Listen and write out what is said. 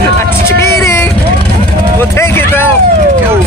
That's cheating! We'll take it though!